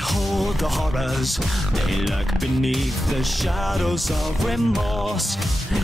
Behold the horrors, they lurk beneath the shadows of remorse.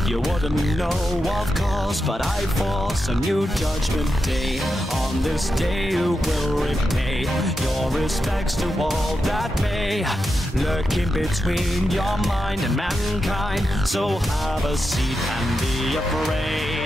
You wouldn't know, of course, but I force a new judgment day. On this day, you will repay your respects to all that may lurk in between your mind and mankind. So have a seat and be afraid.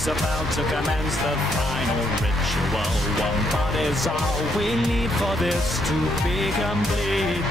Fear's about to commence the final ritual. One is all we need for this to be complete.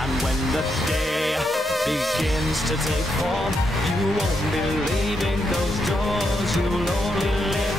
And when the day begins to take form, you won't be leaving those doors. You'll only live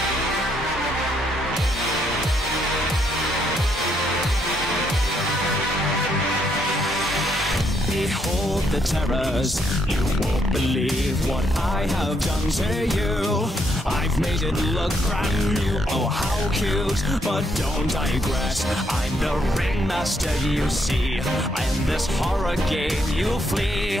the terrors. You won't believe what I have done to you. I've made it look brand new. Oh, how cute. But don't digress. I'm the ringmaster, you see. In this horror game, you flee.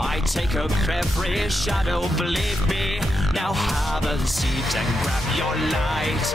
I take up every shadow, believe me. Now have a seat and grab your light.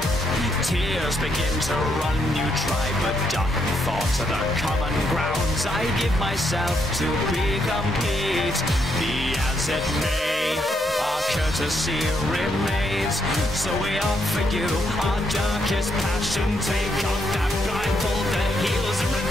Tears begin to run, you try, but dark thoughts to the common grounds. I give myself to be complete. Be as it may, our courtesy remains. So we offer you our darkest passion. Take off that blindfold that heals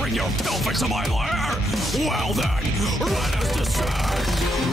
bring your filth to my lair? Well then, let us descend.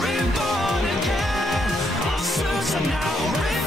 Reborn again. Our suits are now refined.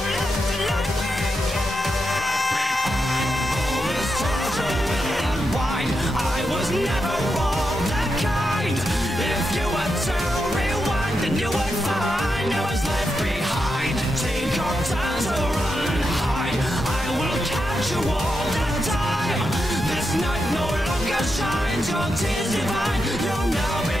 Was never all that kind. If you were to rewind, then you would find I was left behind. Take your time to run and hide. I will catch you all the time. This night no longer shines. Your tears divine. You'll now be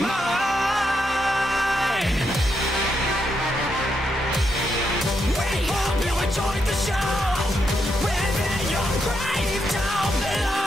mine. We hope you enjoyed the show. Within your grave down below.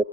I've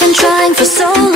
been trying for so long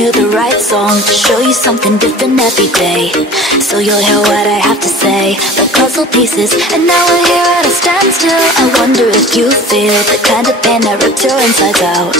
you the right song to show you something different every day. So you'll hear what I have to say, like puzzle pieces. And now we're here at a standstill. I wonder if you feel the kind of pain that ripped your insides out.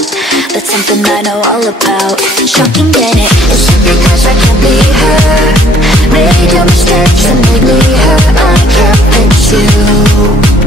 That's something I know all about. Shocking, ain't it? Is it because I can't be her? Made your mistakes and made me hurt. I can't fix you.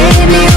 Made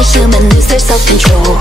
a human lose their self-control?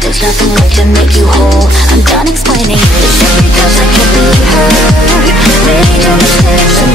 There's nothing left to make you whole. I'm done explaining It's just because I can't be her Made your mistakes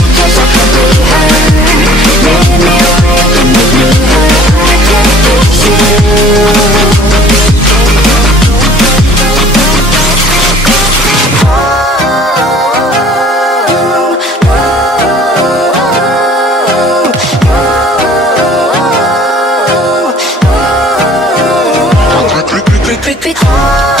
This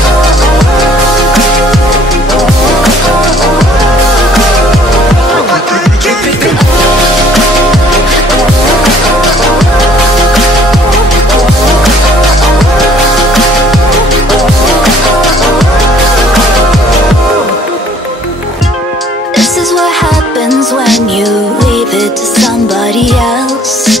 else.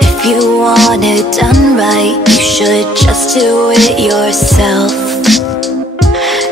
If you want it done right, you should just do it yourself.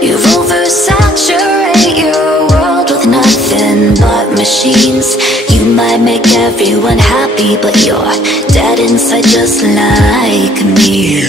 You've oversaturated your world with nothing but machines. You might make everyone happy, but you're dead inside just like me.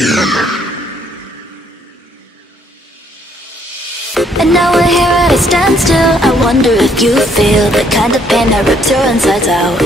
And now we're here at a standstill. I wonder if you feel the kind of pain that ripped your insides out.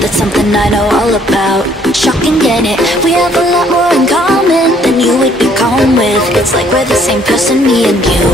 That's something I know all about. Shocking, ain't it? We have a lot more in common than you would be calm with. It's like we're the same person, me and you.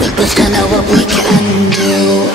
We both know what we can do.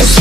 It's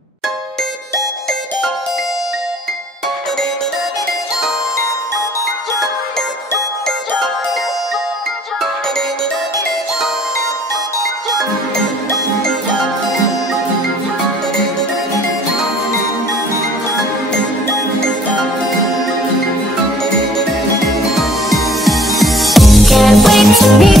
to me